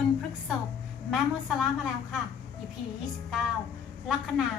คุณพฤกษบแม่มดสลามาแล้วค่ะ EP 29 ลัคนา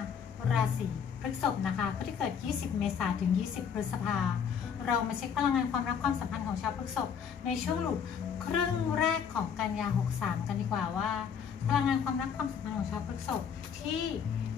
ราศีพฤกษบนะคะผู้ที่เกิด 20 เมษายนถึง 20 พฤษภา เรามาเช็คพลังงานความรักความสัมพันธ์ของชาวพฤกษบในช่วงหลุดครึ่งแรกของกันยา 63 กันดีกว่าว่า พลังงานความรักความสัมพันธ์ของชาวพฤกษบที่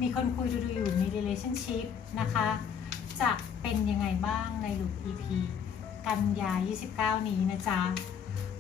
มีคนคุยดูๆอยู่ใน relationship นะคะ จะเป็นยังไงบ้างในหลุด EP กันยา 29 นี้นะจ๊ะ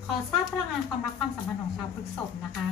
ขอทราบพลังงานความรักความสัมพันธ์ของชาวพฤกษภนะคะ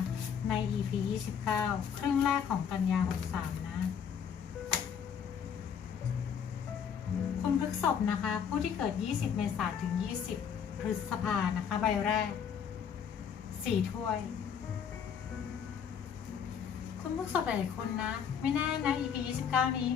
ใน EP 29 ครึ่งแรกของกันยา 63 นะ คุณพฤกษภนะคะ ผู้ที่เกิด 20 เมษายนถึง 20 พฤษภานะคะ ใบแรก 4 ถ้วย คุณพฤกษภหลายๆคนนะ ไม่แน่นะ EP 29 นี้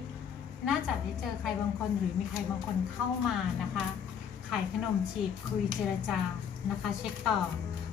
น่าจะได้เจอใครบางคนหรือมีใครบางคนเข้ามานะคะ ขายขนมจีบคุยเจรจา นะคะ เช็คต่อ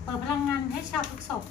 เปิดพลังงานให้ชาวพฤษภ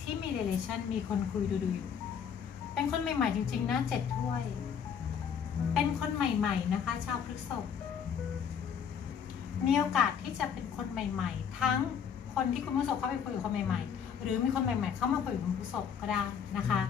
ที่มี relation มีคนคุยดูดูๆอยู่ เป็นคนใหม่ๆจริงๆนะเจ็ดถ้วย เป็นคนใหม่ๆนะคะ ชาวพฤษภมีโอกาสที่จะเป็นคนใหม่ ๆ ทั้งคนที่คุณพฤษภเข้าไปคุยกับคนใหม่ ๆ หรือมีคนใหม่ ๆ เข้ามาคุยกับคุณพฤษภก็ได้นะคะ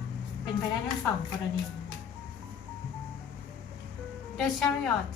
เป็นไปได้ทั้งสองกรณี The Chariot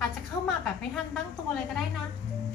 อาจจะเข้ามาแบบไม่ทันตั้งตัวเลยก็ได้นะ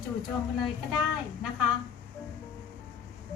จู่โจมกันเลยก็ได้นะคะ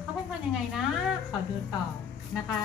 เขาเป็นคนยังไงนะ ขอดูต่อนะคะ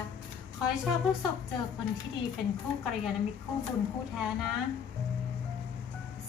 ขอให้ชาวพฤษภเจอคนที่ดีเป็นคู่กัลยาณมิตรคู่บุญคู่แท้นะ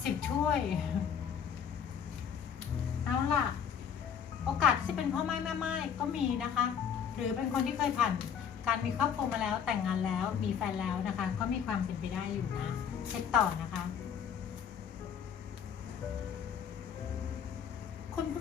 สิบถ้วย เอาล่ะ โอกาสที่จะเป็นพ่อไม้แม่ไม้ก็มีนะคะ หรือเป็นคนที่เคยผ่านการมีครอบครัวมาแล้วแต่งงานแล้วมีแฟนแล้วนะคะ ก็มีความเป็นไปได้อยู่นะ เช็คต่อนะคะ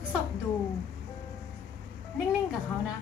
คุณพดู นิ่ง ๆ กับเขานะ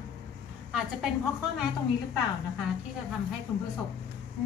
อาจจะเป็นเพราะข้อแม้ตรงนี้หรือเปล่านะคะ ที่จะทำให้คุณพฤกษบ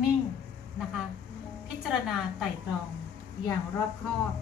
นิ่งนะคะ พิจารณาไตร่ตรองอย่างรอบคอบ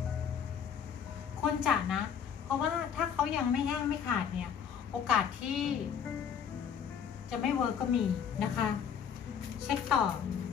ควรจะนะ เพราะว่าถ้าเขายังไม่แห้งไม่ขาดเนี่ย โอกาสที่ จะไม่เวิร์กก็มีนะคะ เช็คต่อ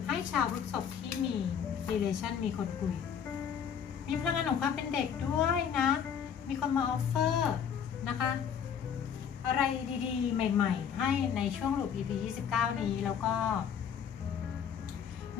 ให้ชาวพฤกษบที่มี relation มีคนคุย มีพลังงานของความเป็นเด็กด้วยนะ มีคนมาออฟเฟอร์นะคะ อะไรดีๆ ใหม่ ๆ ให้ในช่วงหลุด EP 29 นี้แล้วก็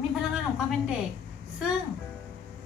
มีพลังงานของความเป็นเด็ก ซึ่ง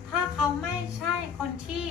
ถ้าเขาไม่ใช่คนที่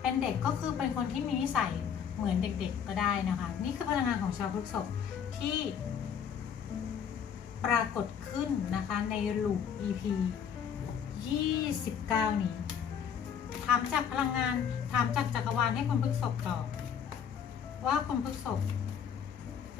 เป็นเด็กก็คือเป็นคนที่มีนิสัยเหมือนเด็กๆก็ได้นะคะ นี่คือพลังงานของชาวพฤกษภที่ปรากฏขึ้นนะคะในลูป EP 29 นี้ ถามจากพลังงาน ถามจากจักรวาลให้คุณพฤกษบตอบว่าคุณพฤกษบ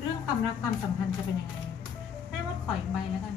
เรื่องความรักความสัมพันธ์จะเป็นยังไงแม่มดขออีกใบแล้วกัน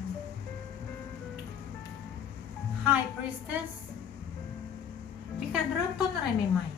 High Priestess มีการเริ่มต้นอะไรใหม่ ๆ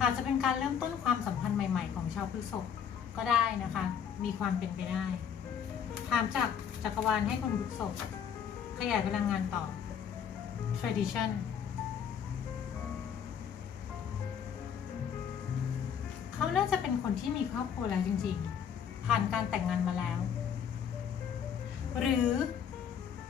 อาจจะเป็นการเริ่มต้นความสัมพันธ์ใหม่ ๆ ของชาวพฤษภก็ได้นะคะ มีความเป็นไปได้ ถามจากจักรวาลให้คุณพฤษภขยายพลังงานต่อ tradition เขาน่าจะเป็นคนที่มีครอบครัวแล้วจริง ๆ ผ่านการแต่งงานมาแล้ว หรือ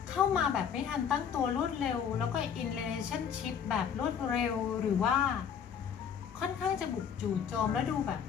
เข้ามาแบบไม่ทันตั้งตัวรวดเร็ว แล้วก็ in relationship แบบรวดเร็วหรือว่าค่อนข้างจะบุกจู่โจมแล้วดูแบบ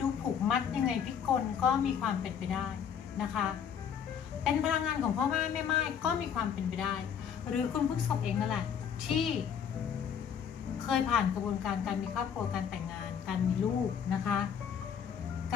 ดูผูกมัดยังไงพิกลก็มีความเป็นไปได้นะคะ เป็นพลังงานของพ่อแม่แม่ไม้ก็มีความเป็นไปได้ หรือคุณพฤกษบเองนั่นแหละที่เคยผ่านกระบวนการการมีครอบครัวการแต่งงาน การมีลูกนะคะ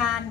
การ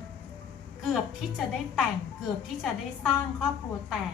เกือบที่จะได้แต่งเกือบที่จะได้สร้างครอบครัวแต่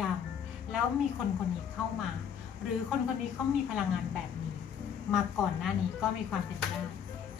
ยังแล้วมีคนคนนี้เข้ามา หรือคนคนนี้เขามีพลังงานแบบนี้ มาก่อนหน้านี้ก็มีความเป็นไปได้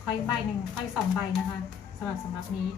ค่อยใบหนึ่งค่อยสองใบนะคะสำหรับสำหรับนี้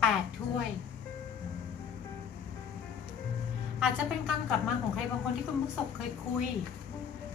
แปดถ้วย อาจจะเป็นการกลับมาของใครบางคนที่คุณผู้ศพเคยคุย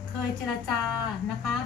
เคยเจรจานะคะ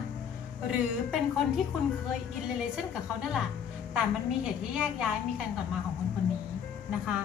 หรือเป็นคนที่คุณเคยอินเ a t i o n กับเขานั่นแหละแต่มันมีเหตุที่แยกย้ายมีการกลับมาของคนคนนี้นะคะ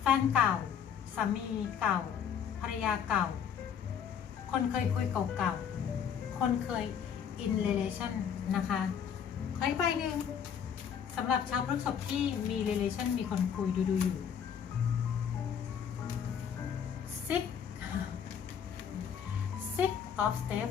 แฟนเก่าสามีเก่าภรรยาเก่า คนเคยคุยเก่าๆคนเคยอินเ a t i o n นะคะขออีกใบหนึ่งสำหรับชาวพฤษภที่มี relation มีคนคุยดูดูๆอยู่ six of step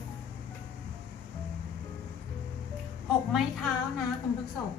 กไม้เท้านะคุณพฤกษบ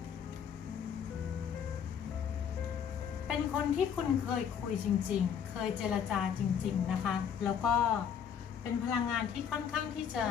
เป็นคนที่คุณเคยคุยจริง ๆ เคยเจรจาจริง ๆ นะคะ แล้วก็เป็นพลังงานที่ค่อนข้างที่จะ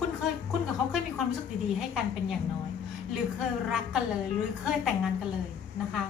คุณเคยคุณกับเขาเคยมีความรู้สึกดีๆ ให้กันเป็นอย่างน้อย หรือเคยรักกันเลย หรือเคยแต่งงานกันเลยนะคะ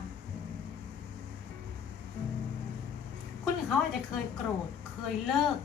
เขาอาจจะเคยโกรธเคยเลิก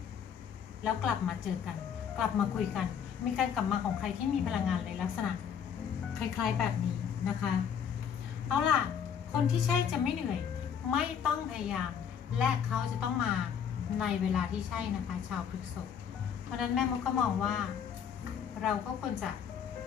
แล้วกลับมาเจอกัน กลับมาคุยกัน มีการกลับมาของใครที่มีพลังงานในลักษณะ คล้ายๆแบบนี้นะคะ เอาล่ะ คนที่ใช่จะไม่เหนื่อย ไม่ต้องพยายาม และเขาจะต้องมาในเวลาที่ใช่นะคะ ชาวพฤกษภเพราะฉะนั้นแม่มดก็มองว่า เราก็ควรจะ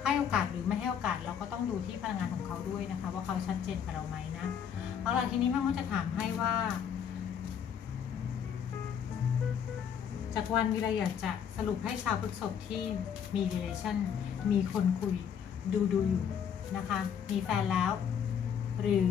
ให้โอกาสหรือไม่ให้โอกาสเราก็ต้องดูที่พลังงานของเขาด้วยนะคะ ว่าเขาชัดเจนกับเราไหมนะเอาล่ะทีนี้แม่มดจะถามให้ว่า จากวันมีอะไรอยากจะสรุปให้ชาวพฤกษภที่มี relation มีคนคุยดูดูอยู่นะคะ มีแฟนแล้ว หรือ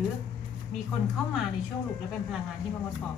มีคนเข้ามาในช่วงหลุกและเป็นพลังงานที่แม่มดบอก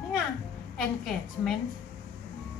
นี่ไง engagement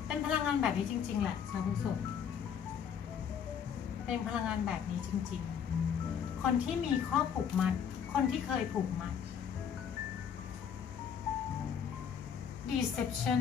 เป็นพลังงานแบบนี้จริง ๆ แหละชาวพฤกษภเป็นพลังงานแบบนี้จริง ๆ คนที่มีข้อผูกมัด คนที่เคยผูกมัด deception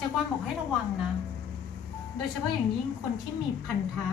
จกวันบอกให้ระวังนะ โดยเฉพาะอย่างยิ่งคนที่มีพันธะ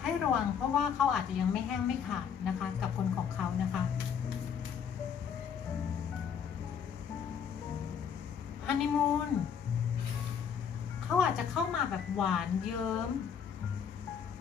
ให้ระวังเพราะว่าเขาอาจจะยังไม่แห้งไม่ขาดนะคะ กับคนของเขานะคะฮันนีมูนเขาอาจจะเข้ามาแบบหวานเยิ้ม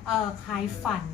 เออขายฝัน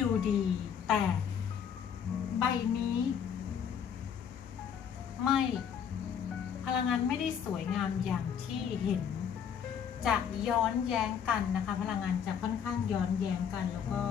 ดูดี แต่ใบนี้ ไม่านไม่ได้สวยงามอย่างที่เห็น จะย้อนแย้งกันนะคะ พลังงานจะค่อนข้างย้อนแย้งกันแล้วก็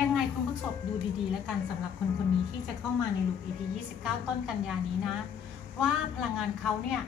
ยังไงคุณผู้ชมดูดีๆ แล้วกันสำหรับคนคนนี้ที่จะเข้ามาในลูก EP 29 ต้นกันยานี้นะ ว่าพลังงานเขาเนี่ย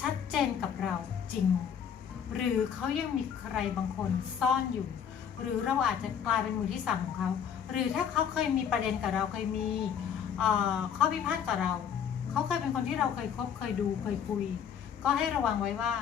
ชัดเจนกับเราจริง หรือเขายังมีใครบางคนซ่อนอยู่ หรือเราอาจจะกลายเป็นมือที่สามของเขา หรือถ้าเขาเคยมีประเด็นกับเราเคยมีข้อพิพาทกับเรา เขาเคยเป็นคนที่เราเคยคบเคยดูเคยคุย ก็ให้ระวังไว้ว่า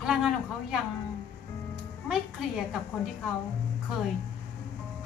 พลังงานของเขายังไม่เคลียร์กับคนที่เขาเคย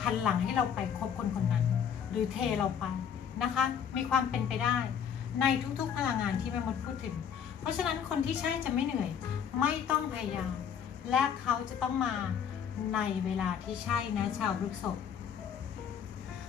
หันหลังให้เราไปคบคนคนนั้น หรือเทเราไปนะคะ มีความเป็นไปได้ ในทุกๆพลังงานที่แม่มดพูดถึง เพราะฉะนั้นคนที่ใช่จะไม่เหนื่อย ไม่ต้องพยายาม และเขาจะต้องมา ในเวลาที่ใช่นะชาวพฤกษภ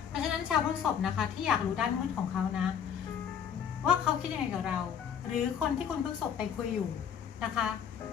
เพราะฉะนั้นชาวพฤกษภนะคะ ที่อยากรู้ด้านมืดของเขานะ ว่าเขาคิดยังไงกับเรา หรือคนที่คุณพฤกษภไปคุยอยู่นะคะ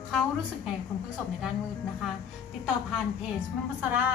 เขารู้สึกไงกับคุณพฤกษภในด้านมืดนะคะ ติดต่อผ่านเพจแม่มดสรา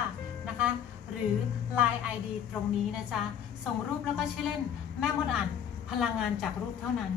นะคะ หรือ Line ID ตรงนี้นะจ๊ะส่งรูปแล้วก็ชื่อเล่นแม่มดอ่านพลังงานจากรูปเท่านั้น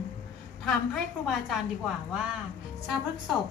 ถามให้ครูบาอาจารย์ดีกว่าว่า ชาวพฤกษภ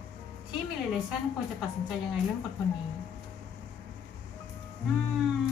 ที่มี relation ควรจะตัดสินใจยังไงเรื่องคนคนนี้ อืม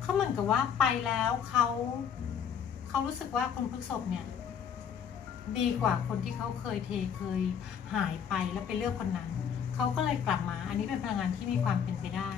เขาเหมือนกับว่าไปแล้วเขาเขารู้สึกว่าคนพฤกษภเนี่ย ดีกว่าคนที่เขาเคยเทเคยหายไปแล้วไปเลือกคนนั้นเขาก็เลยกลับมา อันนี้เป็นพลังงานที่มีความเป็นไปได้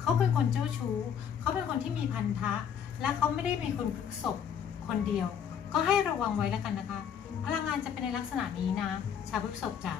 เขาเป็นคนเจ้าชู้เขาเป็นคนที่มีพันธะ และเขาไม่ได้มีคนพฤกษภคนเดียว ก็ให้ระวังไว้แล้วกันนะคะ พลังงานจะเป็นในลักษณะนี้นะ ชาวพฤกษภจ๋า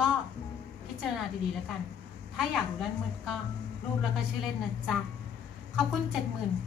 ก็พิจารณาดีๆแล้วกัน ถ้าอยากรู้ด้านมืดก็ รูปแล้วก็ชื่อเล่นนะจ๊ะ ขอบคุณ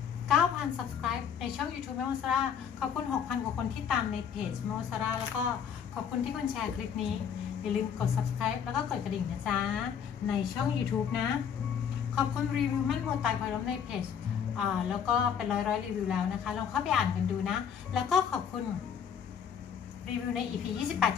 79,000 subscribe ในช่อง YouTube แมวสราขอบคุณ 6,000 กว่าคนที่ตามในเพจแมวสราแล้วก็ขอบคุณที่คุณแชร์คลิปนี้ อย่าลืมกด subscribe แล้วก็กดกระดิ่งนะจ๊ะ ในช่อง YouTube นะ ขอบคุณรีวิวแม่นโมตายพอยล้มในเพจอ่าแล้วก็เป็นร้อยร้อยรีวิวแล้วนะคะ ลองเข้าไปอ่านกันดูนะ แล้วก็ขอบคุณรีวิวใน EP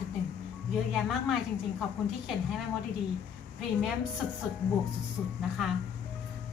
28.1 เยอะแยะมากมายจริงๆ ขอบคุณที่เขียนให้แม่มดดีๆ รีเมียมสุดๆ บวกสุดๆ นะคะ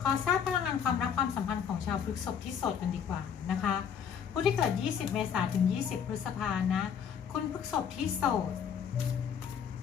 ขอทราบพลังงานความรักความสัมพันธ์ของชาวพฤกษภที่โสดกันดีกว่านะคะ ผู้ที่เกิด 20 เมษายนถึง 20 พฤษภานะ คุณพฤกษภที่โสด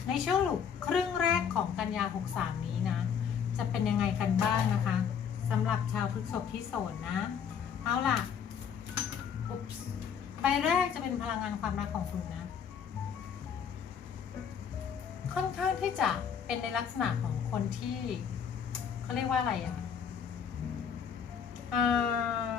ในช่วงหลุกครึ่งแรกของกันยา 63 นี้นะ จะเป็นยังไงกันบ้างนะคะสำหรับชาวพฤกษภที่โสดนะ เอาล่ะอุ๊บใบแรกจะเป็นพลังงานความรักของคุณนะ ค่อนข้างที่จะ เป็นในลักษณะของคนที่เขาเรียกว่าอะไรอะอ่า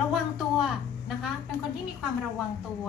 ระวังตัวนะคะ เป็นคนที่มีความระวังตัว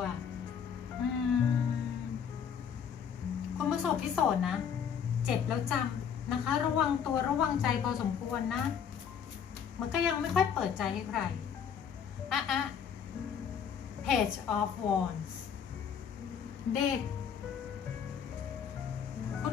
คุณผู้ชมที่โสดนะ เจ็บแล้วจำนะคะ ระวังตัวระวังใจพอสมควรนะ มันก็ยังไม่ค่อยเปิดใจให้ใครอะอะ Page of Wands เด็ก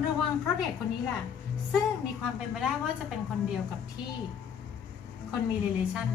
คุณระวังเพราะเด็กคนนี้แหละ ซึ่งมีความเป็นไปได้ว่าจะเป็นคนเดียวกับที่ คนมี relation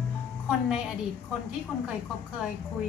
คนในอดีตคนที่คุณเคยคบเคยคุย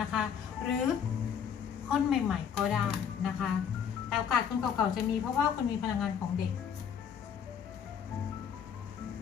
นะคะ หรือคนใหม่ ๆ ก็ได้นะคะ แต่โอกาสคนเก่าๆจะมีเพราะว่าคุณมีพลังงานของเด็ก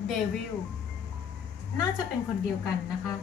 เดวิลน่าจะเป็นคนเดียวกันนะคะ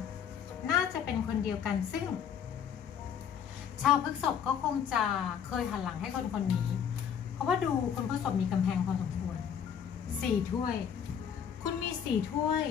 น่าจะเป็นคนเดียวกันซึ่ง ชาวพฤกษบก็คงจะเคยหันหลังให้คนคนนี้ ราะว่าดูคุณพฤกษบมีกำแพงพอสมควรสี่ถ้วย คุณมีสี่ถ้วย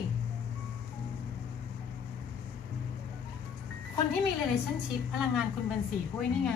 คนที่มี relationship พลังงานคุณเป็นสี่ถ้วยนี่ไง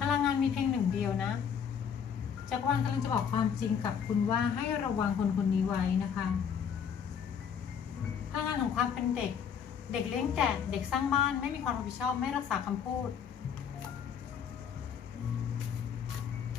พลังงานมีเพียงหนึ่งเดียวนะจักรวาลกำลังจะบอกความจริงกับคุณว่าให้ระวังคนคนนี้ไว้นะคะพลังงานของความเป็นเด็ก เด็กเลี้ยงแกะเด็กสร้างบ้านไม่มีความรับผิดชอบไม่รักษาคำพูด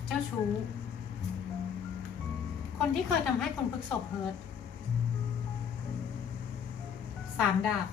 เจ้าชู้ คนที่เคยทำให้คนพึกศพเฮิร์ตสามดาบ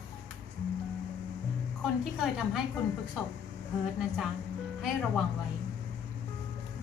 คนที่เคยทำให้คุณพึกศพเฮิร์ตนะจ๊ะ ให้ระวังไว้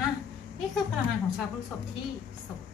อะ นี่คือพลังงานของชาวพฤกษบที่โสด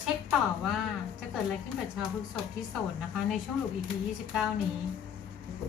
เช็คต่อว่าจะเกิดอะไรขึ้นกับชาวพฤกษบที่โสดนะคะ ในช่วงหลุด EP 29 นี้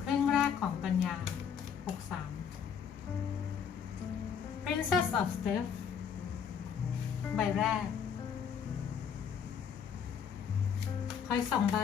ครึ่งแรกของกันยา 63 Princess of Steph ใบแรก คอยสองใบ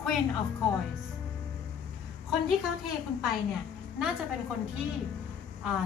Queen of Coins คนที่เขาเทคุณไปเนี่ย น่าจะเป็นคนที่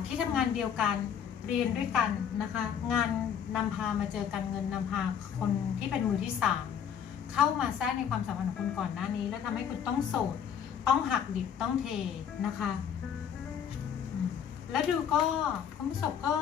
ที่ทำงานเดียวกันเรียนด้วยกันนะคะ งานนำพามาเจอกันเงินนำพาคนที่เป็นมือที่สามเข้ามาแทรกในความสัมพันธ์ของคุณก่อนหน้านี้ แล้วทำให้คุณต้องโสด ต้องหักดิบต้องเทนะคะ แล้วดูก็คุณผู้ชมก็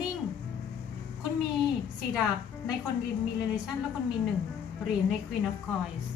นิ่ง คุณมีสีดาบในคนรินมี relation แล้วคุณมีหนึ่งเหรียญใน Queen of Coins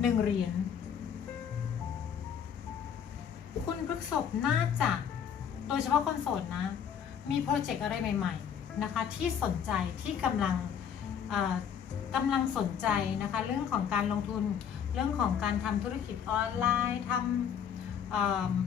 หนึ่งเหรียญคุณพฤกษบน่าจะ โดยเฉพาะคนโสดนะ มีโปรเจกต์อะไรใหม่ ๆ นะคะ ที่สนใจที่กำลังกำลังสนใจนะคะ เรื่องของการลงทุนเรื่องของการทำธุรกิจออนไลน์ทำ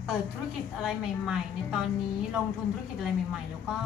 เปิดธุรกิจอะไรใหม่ ๆ ในตอนนี้ลงทุนธุรกิจอะไรใหม่ ๆ แล้วก็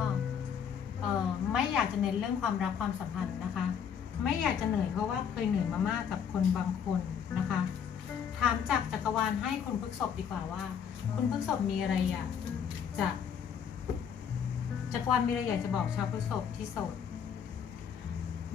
ไม่อยากจะเน้นเรื่องความรักความสัมพันธ์นะคะ ไม่อยากจะเหนื่อยเพราะว่าเคยเหนื่อยมามากกับคนบางคนนะคะ ถามจากจักรวาลให้คุณพฤกษบดีกว่าว่า คุณพฤกษบมีอะไรอยากจะจักรวาลมีอะไรอยากจะบอกชาวพฤกษบที่โสด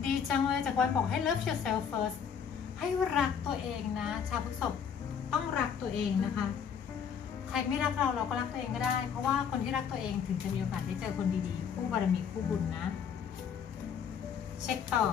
ดีจังเลยจักรวาลบอกให้ love yourself first ให้รักตัวเองนะ ชาวพฤกษบต้องรักตัวเองนะคะ ใครไม่รักเราเราก็รักตัวเองก็ได้ เพราะว่าคนที่รักตัวเองถึงจะมีโอกาสได้เจอคนดีๆ คู่บารมีคู่บุญนะ เช็คต่อ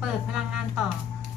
เปิดพลังงานต่อ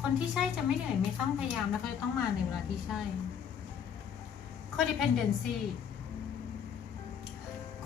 คนที่ใช่จะไม่เหนื่อยไม่ต้องพยายามแล้วก็จะต้องมาในเวลาที่ใช่ codependency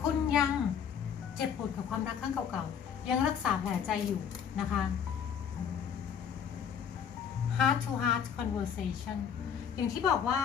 คุณยังเจ็บปวดกับความรักครั้งเก่าๆ ยังรักษาแผลใจอยู่นะคะ heart to heart conversation อย่างที่บอกว่า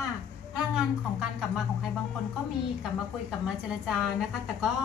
พลังงานของการกลับมาของใครบางคนก็มีกลับมาคุยกลับมาเจรจานะคะ แต่ก็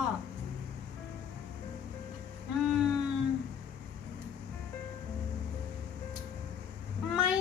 ไม่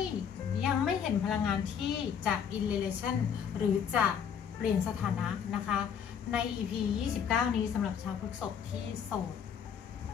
ยังไม่เห็นพลังงานที่จะ in relation หรือจะเปลี่ยนสถานะนะคะ ใน EP 29 นี้สำหรับชาวพฤกษบที่โสด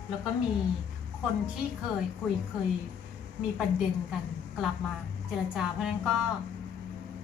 แล้วก็มีคนที่เคยคุยเคยมีประเด็นกันกลับมาเจรจาเพราะฉะนั้นก็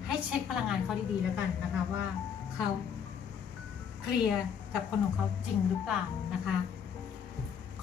ให้เช็คพลังงานเขาดีๆแล้วกันนะคะว่าเขาเคลียร์กับคนของเขาจริงหรือเปล่านะคะ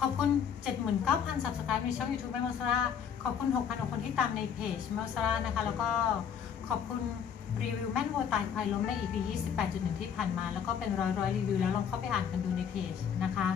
ขอบคุณ 79,000 subscribe ในช่อง YouTube แม่มอสราขอบคุณ 6,000กว่าคนที่ตามในเพจแม่มอสรานะคะ แล้วก็ขอบคุณรีวิวแม่นวัวตายควายล้มใน EP 28.1 ที่ผ่านมา แล้วก็เป็นร้อยร้อยๆรีวิวแล้วลองเข้าไปอ่านกันดูในเพจนะคะ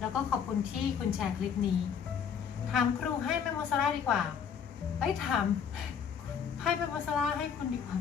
แล้วก็ขอบคุณที่คุณแชร์คลิปนี้ ถามครูให้แม่มอสราดีกว่าเอ้ยถาม ให้แม่มอสราให้คุณดีกว่า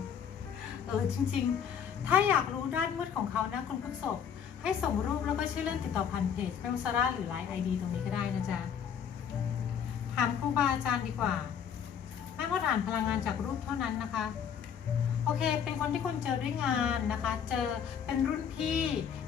เออจริง ๆ ถ้าอยากรู้ด้านมืดของเขานะคุณพิ่งศพให้ส่งรูปแล้วก็ชื่อเล่นติดต่อผ่านเพจแม่มอสราหรือไลน์ไอดีตรงนี้ก็ได้นะจ๊ะถามครูบาอาจารย์ดีกว่าไม่ว่าอ่านพลังงานจากรูปเท่านั้นนะคะ โอเค เป็นคนที่คุณเจอด้วยงานนะคะ เจอเป็นรุ่นพี่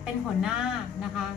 เป็นหัวหน้านะคะ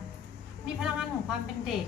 มีพลังงานของความเป็นเด็ก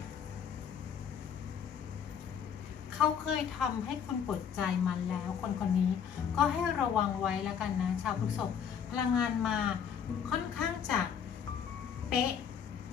เขาเคยทำให้คุณปวดใจมาแล้ว คนคนนี้ก็ให้ระวังไว้แล้วกันนะ ชาวพฤษภพลังงานมาค่อนข้างจะเป๊ะ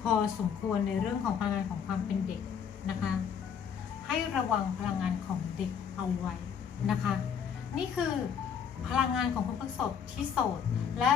พอสมควรในเรื่องของพลังงานของความเป็นเด็กนะคะ ให้ระวังพลังงานของเด็กเอาไว้นะคะ นี่คือพลังงานของคุณพฤษภที่โสด และ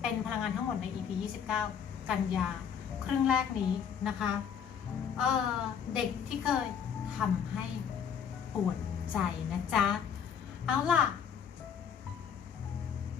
เป็นพลังงานทั้งหมดใน EP 29 กันยา ครึ่งแรกนี้นะคะเเด็กที่เคยทำให้ ปวดใจนะจ๊ะ เอาล่ะ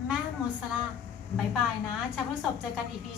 แม่โมสลาบายบายนะชาวพฤษภเจอกันอีพี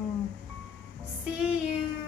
19.1 see you